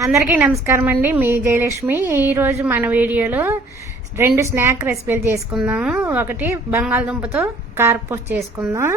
అందరికీ నమస్కారం అండి. మీ జయలక్ష్మి. ఈరోజు మన వీడియోలో రెండు స్నాక్ రెసిపీలు చేసుకుందాము ఒకటి బంగాళదుంపతో కారపూస చేసుకుందాం.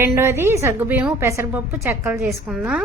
రెండోది సగ్గుబియ్యము పెసరపప్పు చెక్కలు చేసుకుందాం.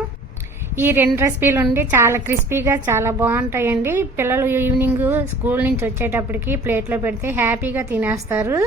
ఈ రెండు రెసిపీలు ఉండి చాలా క్రిస్పీగా చాలా బాగుంటాయండి. పిల్లలు ఈవినింగ్ స్కూల్ నుంచి వచ్చేటప్పటికి ప్లేట్లో పెడితే హ్యాపీగా తినేస్తారు.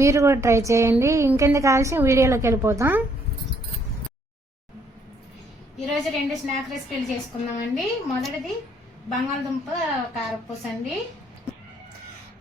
మీరు కూడా ట్రై చేయండి. ఇంకెందుకు కావాల్సిన వీడియోలోకి వెళ్ళిపోతాం ఈరోజు రెండు స్నాక్ రెసిపీలు చేసుకుందామండి. మొదటిది బంగాళదుంప కారపూస అండి.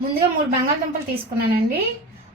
ముందుగా మూడు బంగాళదుంపలు తీసుకున్నానండి.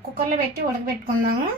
కుక్కర్లో పెట్టి ఉడకబెట్టుకుందాము.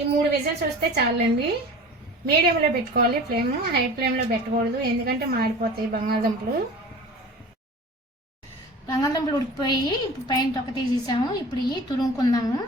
ఈ మూడు విజల్స్ వస్తే చాలండి. మీడియంలో పెట్టుకోవాలి ఫ్లేమ్ హై ఫ్లేమ్లో పెట్టకూడదు ఎందుకంటే మాడిపోతాయి బంగాళదుంపలు. బంగాళదుంపలు ఉడికిపోయి ఇప్పుడు పైన తొక్క తీసేసాము. ఇప్పుడు ఇవి తురుముకుందాము.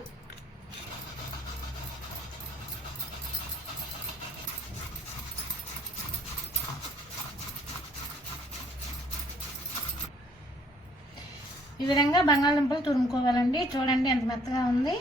ఈ విధంగా బంగాళదుంపలు తురుముకోవాలండి. చూడండి ఎంత మెత్తగా ఉంది.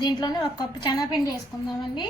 దీంట్లోనే ఒక కప్పు శనగపిండి వేసుకుందామండి.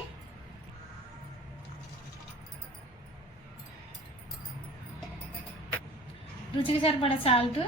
రుచికి సరిపడే సాల్ట్.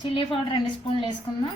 చిల్లీ పౌడర్ రెండు స్పూన్లు వేసుకుందాం.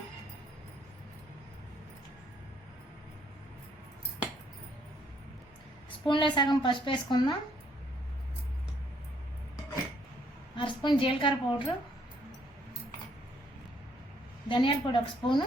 స్పూన్లో సగం పసుపు వేసుకుందాం. అర స్పూన్ జీలకర్ర పౌడరు ధనియాల పొడి ఒక స్పూను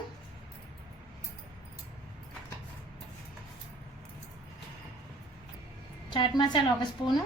చాట్ మసాలా ఒక స్పూను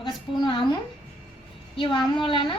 ఒక స్పూను ఆము. ఈ వాము వలన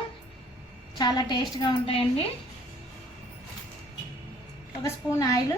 చాలా టేస్ట్గా ఉంటాయండి. ఒక స్పూన్ ఆయిల్.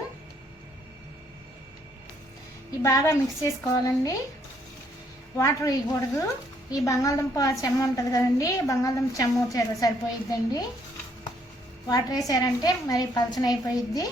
ఇవి బాగా మిక్స్ చేసుకోవాలండి. వాటర్ వేయకూడదు. ఈ బంగాళదుంప చెమ్మ ఉంటుంది కదండి బంగాళదుంప చెమ్మ సరిపోయిద్దండి. వాటర్ వేసారంటే మరి పలచన అయిపోయిద్ది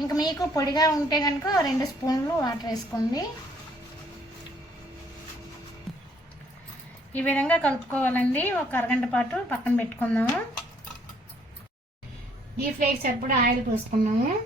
ఇంకా మీకు పొడిగా ఉంటే కనుక రెండు స్పూన్లు వాటర్ వేసుకోండి. ఈ విధంగా కలుపుకోవాలండి. ఒక అరగంట పాటు పక్కన పెట్టుకుందాము. ఈ ఫ్లేక్స్ సరిపడా ఆయిల్ పోసుకున్నాము.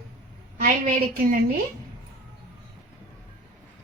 ఆయిల్ వేడెక్కిందండి.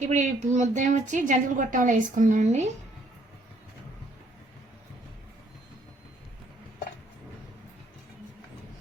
ఇప్పుడు ఈ ముద్ద వచ్చి జంతువులు గొట్టంలో వేసుకున్నామండి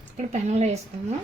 ఇప్పుడు పెనంలో వేసుకుందాం.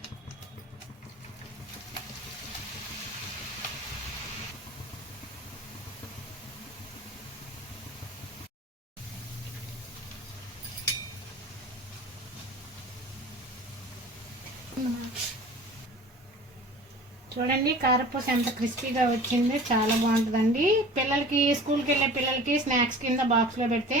చూడండి కారపూస ఎంత క్రిస్పీగా వచ్చింది చాలా బాగుంటుందండి. పిల్లలకి స్కూల్కి వెళ్ళే పిల్లలకి స్నాక్స్ కింద బాక్స్లో పెడితే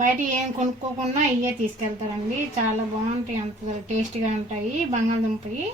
బయట ఏం కొనుక్కోకుండా ఇవే తీసుకెళ్తారండి. చాలా బాగుంటాయి అంత టేస్ట్గా ఉంటాయి బంగాళదుంపవి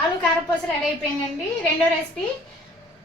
ఆలు కారపూస రెడీ అయిపోయిందండి. రెండో రెసిపీ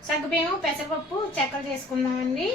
సగ్గుబియ్యం పెసరపప్పు చెక్కలు చేసుకుందామండి.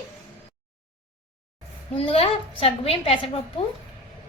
ముందుగా సగ్గుబియ్యం పెసరపప్పు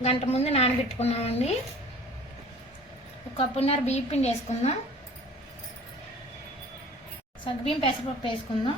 గంట ముందు నానబెట్టుకున్నామండి. ఒక కప్పున్నర బియ్యం పిండి వేసుకుందాం. సగ్గుబియ్యం పెసరపప్పు వేసుకుందాం.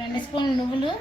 రెండు స్పూన్లు నువ్వులు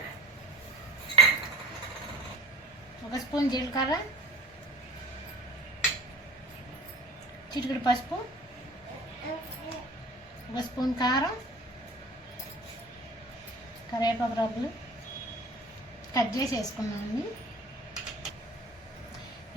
ఒక స్పూన్ జీలకర్ర చిటికడి పసుపు ఒక స్పూన్ కారం కరివేపాకు రబ్బులు కట్ చేసి వేసుకున్నామండి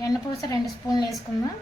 ఎండపూస రెండు స్పూన్లు వేసుకుందాం.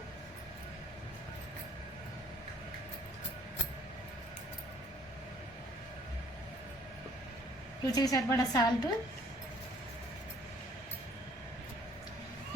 రుచికి సరిపడా సాల్ట్.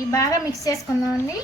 ఇవి బాగా మిక్స్ చేసుకుందామండి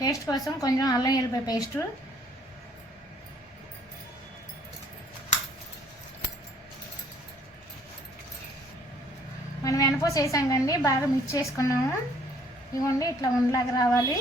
టేస్ట్ కోసం కొంచెం అల్లం ఎల్లిపాయ పేస్టు. మనం కండి బాగా మిక్స్ చేసుకున్నాము. ఇవ్వండి ఇట్లా ఉండలాగా రావాలి.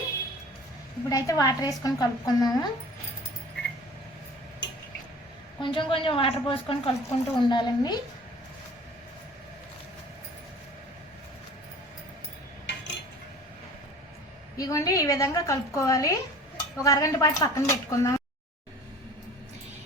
ఇప్పుడైతే వాటర్ వేసుకొని కలుపుకుందాము. కొంచెం కొంచెం వాటర్ పోసుకొని కలుపుకుంటూ ఉండాలండి. ఇదిగోండి ఈ విధంగా కలుపుకోవాలి. ఒక అరగంట పాటు పక్కన పెట్టుకుందాం.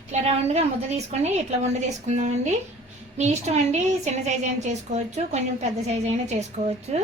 ఇట్లా రౌండ్గా ముద్ద తీసుకొని ఇట్లా వండి తీసుకుందామండి. మీ ఇష్టం అండి చిన్న సైజ్ అయినా చేసుకోవచ్చు కొంచెం పెద్ద సైజ్ అయినా చేసుకోవచ్చు.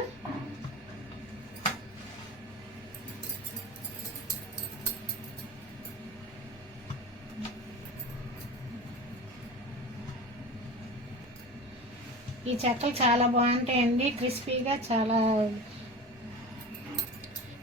ఈ చెక్కలు చాలా బాగుంటాయండి క్రిస్పీగా చాలా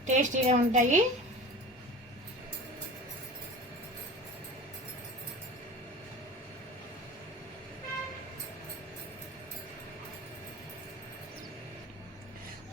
టేస్టీగా ఉంటాయి.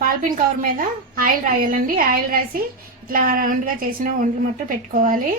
పాల్పిన్ కవర్ మీద ఆయిల్ రాయాలండి. ఆయిల్ రాసి ఇట్లా రౌండ్గా చేసిన ఒంట్లు మట్టు పెట్టుకోవాలి.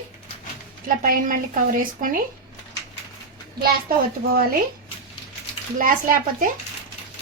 ఇట్లా పైన మళ్ళీ కవర్ వేసుకొని గ్లాస్తో ఒత్తుకోవాలి. గ్లాస్ లేకపోతే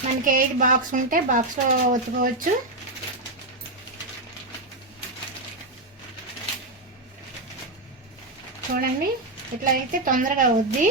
మనకి ఎయిట్ బాక్స్ ఉంటే బాక్స్లో ఒత్తుకోవచ్చు. చూడండి ఇట్లా అయితే తొందరగా అవుద్ది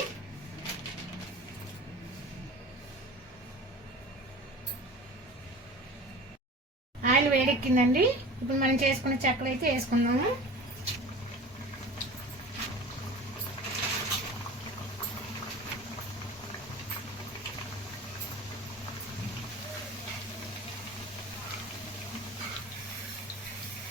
ఆయిల్ ఇప్పుడు మనం చేసుకున్న చెక్కలు అయితే వేసుకుందాము.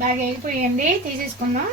బాగా వేగిపోయండి తీసేసుకుందాం.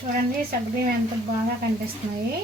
చూడండి సగ్గుబియ్యం ఎంత బాగా కనిపిస్తున్నాయి.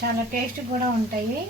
చాలా టేస్ట్ కూడా ఉంటాయి.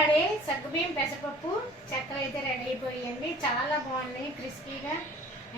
కరకరలాడే సగ్గుబియ్యం పెసరపప్పు చక్కెర అయితే రెడీ అయిపోయాయండి చాలా బాగున్నాయి క్రిస్పీగా.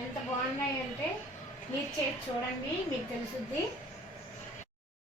ఎంత బాగున్నాయి అంటే మీరు చేసి చూడండి మీకు తెలుసుద్ది.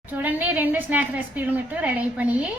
చూడండి రెండు స్నాక్ రెసిపీలు మట్టు రెడీ అయిపోయినాయి.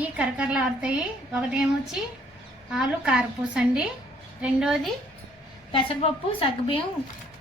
ఈ కరకరలు ఆడతాయి. ఒకటేమొచ్చి ఆలు కారపూస అండి. రెండోది పెసరపప్పు సగ్గుబియ్యం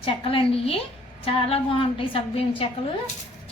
చెక్కలండి ఇవి. చాలా బాగుంటాయి సగ్గుబియ్యం చెక్కలు.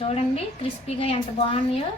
చూడండి క్రిస్పీగా ఎంత బాగున్నాయో.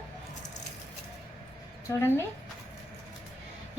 చూడండి.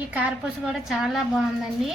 ఈ కారపూస కూడా చాలా బాగుందండి.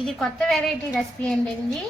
ఇది కొత్త వెరైటీ రెసిపీ అండి ఇది.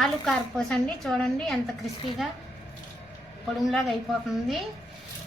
ఆలు కారపూస అండి. చూడండి ఎంత క్రిస్పీగా పొడుములాగా అయిపోతుంది.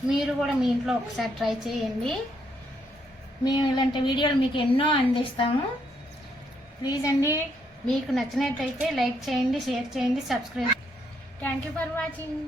మీరు కూడా మీ ఇంట్లో ఒకసారి ట్రై చేయండి. మేము ఇలాంటి వీడియోలు మీకు ఎన్నో అందిస్తాము. ప్లీజ్ అండి మీకు నచ్చినట్టయితే లైక్ చేయండి షేర్ చేయండి subscribe thank you for watching